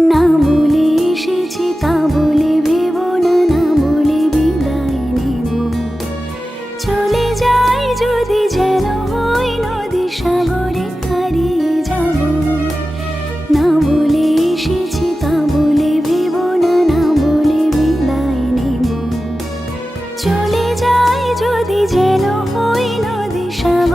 না বলে এসেছি তা বলে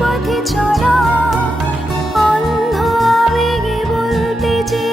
পথে চলা অন্ধ আবেগে বলতে যে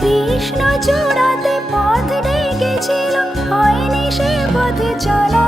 কৃষ্ণ পথ ডেকেছিল হয়নি সে পথে চলা।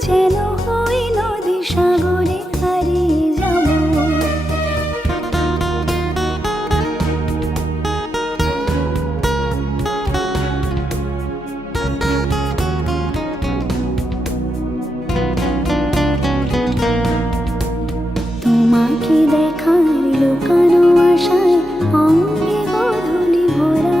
তোমাকে দেখার লুকানো আশায় অঙ্গে গধূলি ভরা।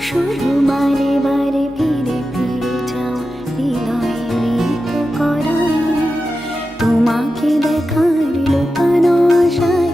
শুধু বারে বারে ফিরে ফিরে যাও, হৃদয় মৃত করা। তোমাকে দেখার লুকানো আশায়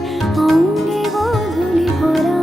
অঙ্গে গধূলি ভরা।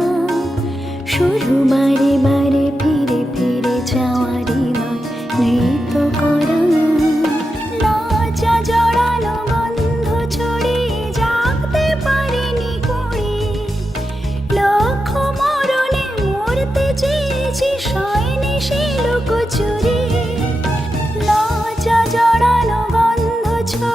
শুধু বারে বারে